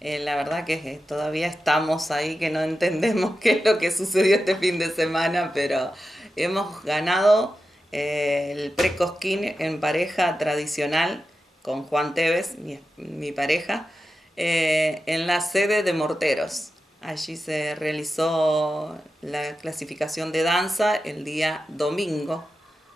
Eh, la verdad que todavía estamos ahí, que no entendemos qué es lo que sucedió este fin de semana, pero hemos ganado eh, el pre-Cosquín en pareja tradicional con Juan Tevez, mi, pareja, eh, en la sede de Morteros. Allí se realizó la clasificación de danza el día domingo,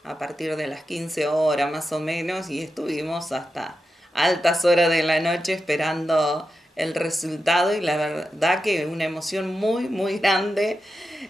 a partir de las 15 horas más o menos, y estuvimos hasta altas horas de la noche esperando el resultado y la verdad que una emoción muy, muy grande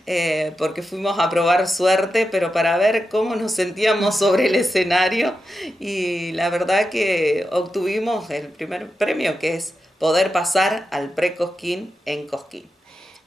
eh, porque fuimos a probar suerte, pero para ver cómo nos sentíamos sobre el escenario y la verdad que obtuvimos el primer premio que es poder pasar al pre-Cosquín en Cosquín.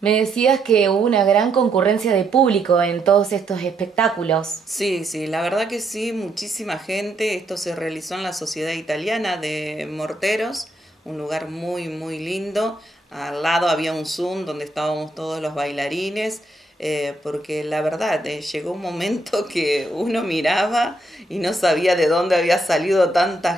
Me decías que hubo una gran concurrencia de público en todos estos espectáculos. Sí, sí, la verdad que sí, muchísima gente. Esto se realizó en la Sociedad Italiana de Morteros un lugar muy, muy lindo. Al lado había un Zoom donde estábamos todos los bailarines, eh, porque la verdad, eh, llegó un momento que uno miraba y no sabía de dónde había salido tanta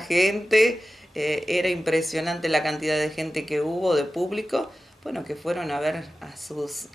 gente. Eh, era impresionante la cantidad de gente que hubo, de público, bueno, que fueron a ver a sus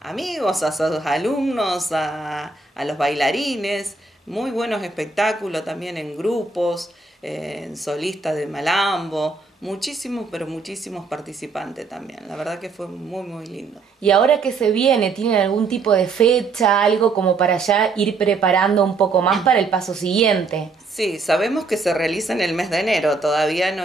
amigos, a sus alumnos, a, a los bailarines, muy buenos espectáculos también en grupos en solistas de Malambo, muchísimos, pero muchísimos participantes también. La verdad que fue muy, muy lindo. ¿Y ahora que se viene, tienen algún tipo de fecha, algo como para ya ir preparando un poco más para el paso siguiente? Sí, sabemos que se realiza en el mes de enero, todavía no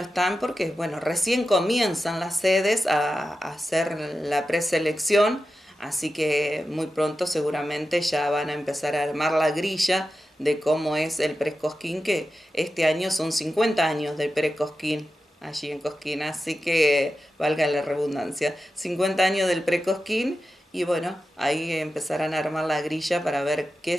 están porque, bueno, recién comienzan las sedes a, a hacer la preselección, así que muy pronto seguramente ya van a empezar a armar la grilla de cómo es el Prescosquín, que este año son 50 años del Precosquín allí en Cosquín, así que valga la redundancia, 50 años del Precosquín y bueno, ahí empezarán a armar la grilla para ver qué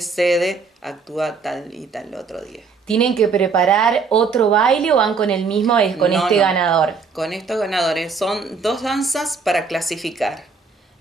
sede actúa tal y tal otro día. ¿Tienen que preparar otro baile o van con el mismo, es con este ganador? Con estos ganadores, son dos danzas para clasificar.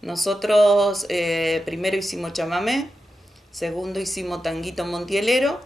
Nosotros eh, primero hicimos chamamé, Segundo hicimos Tanguito Montielero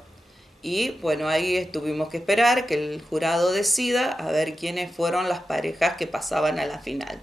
y bueno, ahí tuvimos que esperar que el jurado decida a ver quiénes fueron las parejas que pasaban a la final.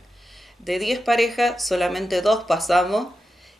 De 10 parejas, solamente dos pasamos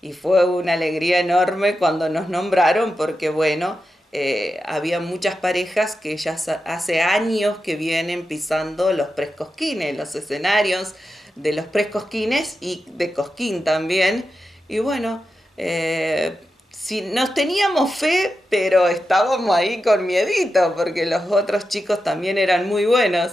y fue una alegría enorme cuando nos nombraron porque bueno, eh, había muchas parejas que ya hace años que vienen pisando los prescosquines, los escenarios de los prescosquines y de Cosquín también. Y bueno, eh, si nos teníamos fe, pero estábamos ahí con miedito, porque los otros chicos también eran muy buenos.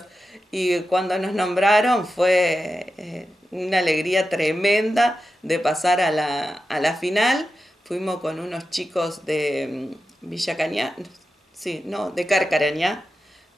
Y cuando nos nombraron fue eh, una alegría tremenda de pasar a la, a la final. Fuimos con unos chicos de mm, Villa Cañá, sí, no, de Carcarañá.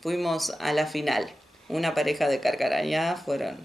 Fuimos a la final. Una pareja de Carcarañá fueron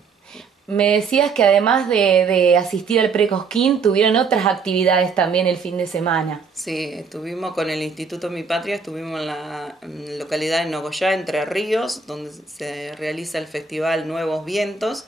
me decías que además de, asistir al Precosquín, tuvieron otras actividades también el fin de semana. Sí, estuvimos con el Instituto Mi Patria, estuvimos en la localidad de Nogoyá, Entre Ríos, donde se realiza el festival Nuevos Vientos,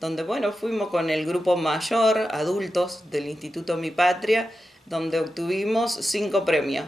donde, bueno, fuimos con el grupo mayor, adultos del Instituto Mi Patria, donde obtuvimos cinco premios.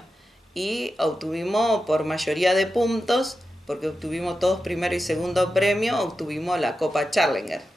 Y obtuvimos por mayoría de puntos, porque obtuvimos todos primero y segundo premio, obtuvimos la Copa Charlinger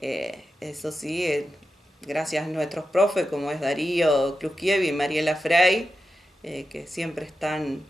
eh, eso sí, eh, gracias a nuestros profes como es Darío Kluskiev y Mariela Frey, eh, que siempre están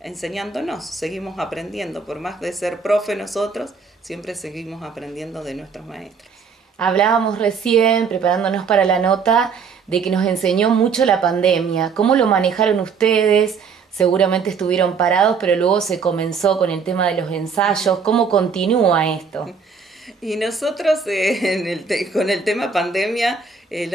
enseñándonos, seguimos aprendiendo, por más de ser profe nosotros, siempre seguimos aprendiendo de nuestros maestros. Hablábamos recién, preparándonos para la nota, de que nos enseñó mucho la pandemia. ¿Cómo lo manejaron ustedes? Seguramente estuvieron parados, pero luego se comenzó con el tema de los ensayos. ¿Cómo continúa esto? Y nosotros eh, en el con el tema pandemia, el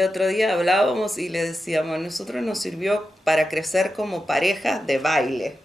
otro día hablábamos y le decíamos, nosotros nos sirvió para crecer como pareja de baile,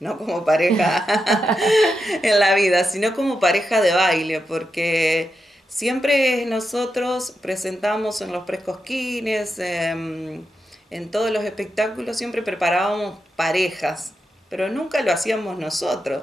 no como pareja en la vida, sino como pareja de baile, porque siempre nosotros presentamos en los prescosquines, em, en todos los espectáculos, siempre preparábamos parejas, pero nunca lo hacíamos nosotros.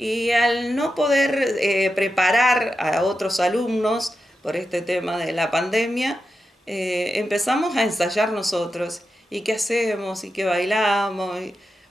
Y al no poder eh, preparar a otros alumnos por este tema de la pandemia, eh, empezamos a ensayar nosotros. ¿Y qué hacemos? ¿Y qué bailamos?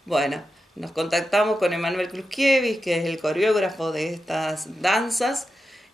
bueno, nos contactamos con Emanuel Kluskiewicz, que es el coreógrafo de estas danzas,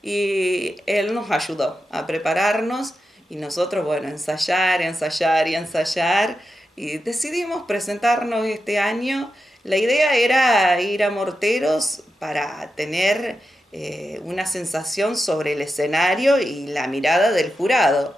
y él nos ayudó a prepararnos y nosotros, bueno, ensayar, ensayar y ensayar y decidimos presentarnos este año. La idea era ir a Morteros para tener eh, una sensación sobre el escenario y la mirada del jurado.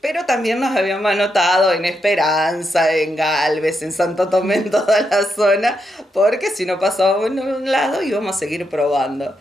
Pero también nos habíamos anotado en Esperanza, en Galvez, en Santo Tomé, en toda la zona, porque si no pasábamos en un lado íbamos a seguir probando.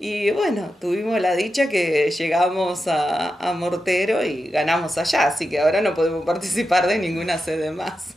Y bueno, tuvimos la dicha que llegamos a, a, Mortero y ganamos allá, así que ahora no podemos participar de ninguna sede más.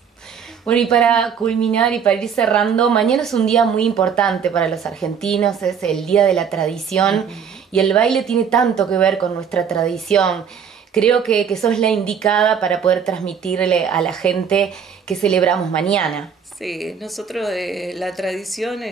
Bueno, y para culminar y para ir cerrando, mañana es un día muy importante para los argentinos, es el Día de la Tradición y el baile tiene tanto que ver con nuestra tradición. Creo que, que sos la indicada para poder transmitirle a la gente que celebramos mañana. Sí, nosotros eh, la tradición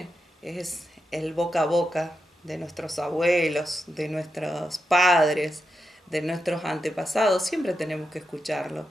es el boca a boca, de nuestros abuelos, de nuestros padres, de nuestros antepasados, siempre tenemos que escucharlo,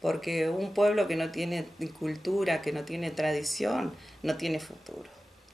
porque un pueblo que no tiene cultura, que no tiene tradición, no tiene futuro.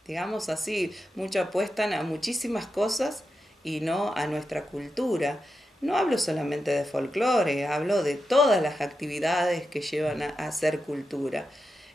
Digamos así, muchos apuestan a muchísimas cosas y no a nuestra cultura. No hablo solamente de folclore, hablo de todas las actividades que llevan a, hacer cultura.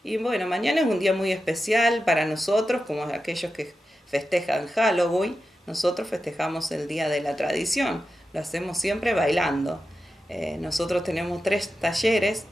Y bueno, mañana es un día muy especial para nosotros, como aquellos que festejan Halloween, nosotros festejamos el Día de la Tradición, lo hacemos siempre bailando. Eh, nosotros tenemos tres talleres,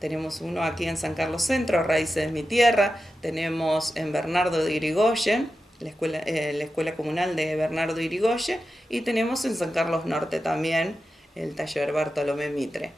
tenemos uno aquí en San Carlos Centro, Raíces de mi Tierra, tenemos en Bernardo de Irigoyen, la escuela, eh, la escuela comunal de Bernardo Irigoyen, y tenemos en San Carlos Norte también el taller Bartolomé Mitre.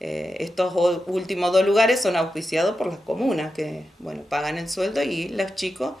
Eh, estos últimos dos lugares son auspiciados por las comunas que bueno, pagan el sueldo y los chicos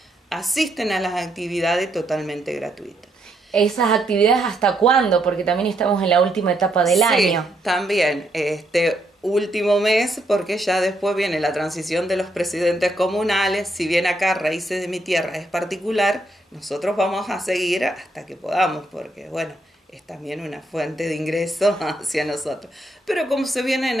asisten a las actividades totalmente gratuitas. ¿Esas actividades hasta cuándo? Porque también estamos en la última etapa del sí, año. También, este último mes, porque ya después viene la transición de los presidentes comunales. Si bien acá Raíces de mi Tierra es particular, nosotros vamos a seguir hasta que podamos, porque bueno, es también una fuente de ingresos hacia nosotros. Pero como se vienen,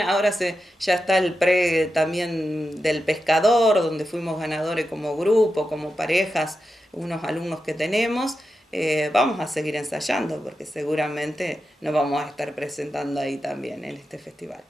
ahora se, ya está el pre también del pescador, donde fuimos ganadores como grupo, como parejas, unos alumnos que tenemos. Eh, vamos a seguir ensayando porque seguramente nos vamos a estar presentando ahí también en este festival.